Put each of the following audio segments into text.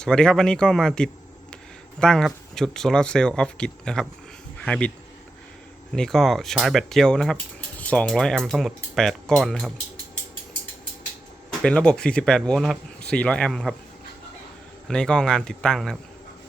สวัสดีครับวันนี้ก็มาติดตั้งครับ ชุดโซลาร์เซลล์ออฟกิดนะครับไฮบริดอันนี้ก็ใช้แบตเจลนะครับ 200 แอมป์ทั้งหมด 8 ก้อนนะครับ เป็นระบบ 48 โวลต์นะครับ 400 แอมป์ครับ อันนี้ก็งานติดตั้งนะครับ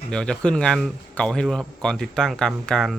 เดี๋ยวจะขึ้นงานเก่าให้ดูครับ ก่อนติดตั้งการการ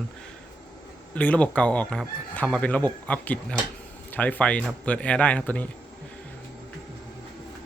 หรือระบบเก่าออกนะครับทำมาเป็นระบบอัพกิดนะครับ ใช้ไฟนะครับ เปิดแอร์ได้นะครับตัวนี้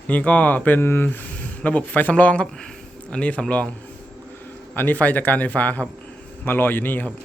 นี่ก็เป็น ระบบไฟสำรองครับ อันนี้สำรอง อันนี้ไฟจากการไฟฟ้าครับ มารออยู่นี่ครับ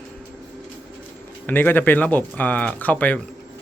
อันนี้ก็จะเป็นระบบเข้าไป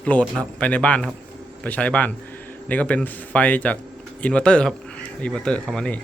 โหลดนะครับไปในบ้านครับ ไปใช้บ้าน นี่ก็เป็นไฟจากอินเวอร์เตอร์ครับอินเวอร์เตอร์เข้ามานี่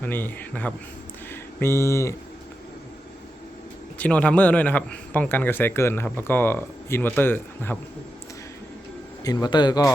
มานี่นะครับ มีชิโนทัมเมอร์ด้วยนะครับ ป้องกันกระแสเกินนะครับ แล้วก็อินเวอร์เตอร์นะครับ อินเวอร์เตอร์ก็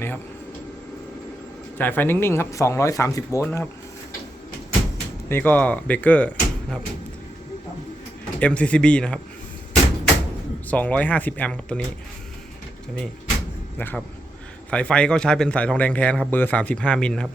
นี่ครับ จ่ายไฟนิ่งๆครับ 230 โวลต์นะครับ นี่ก็เบเกอร์นะครับ MCCB นะครับ 250 แอมป์ครับตัวนี้ ตัวนี้นะครับ สายไฟก็ใช้เป็นสายทองแดงแท้นะครับ เบอร์ 35 มิลนะครับ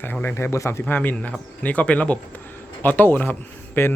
สายทองแดงแท้เบอร์ 35 มิลนะครับ นี่ก็เป็นระบบออโต้นะครับ เป็น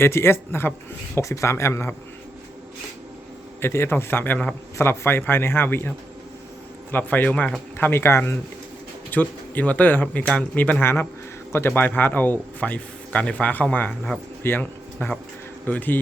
ATS นะครับ 63 แอมป์นะครับ ATS 63แอมป์นะครับ สลับไฟภายใน 5 วินะครับ สลับไฟเร็วมากครับ ถ้ามีการชุดอินเวอร์เตอร์นะครับ มีการมีปัญหานะครับ ก็จะบายพาสเอาไฟการไฟฟ้าเข้ามานะครับเลี้ยงนะครับ โดยที่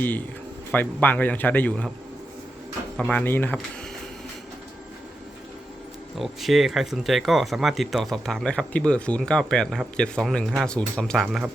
ไฟบ้านก็ยังใช้ได้อยู่นะครับ ประมาณนี้นะครับ โอเค ใครสนใจก็สามารถติดต่อสอบถามได้ครับ ที่เบอร์ 098 นะครับ 7215033 นะครับ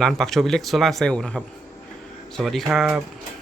ร้านปักโชวิเล็กโซลาเซลล์นะครับ สวัสดีครับ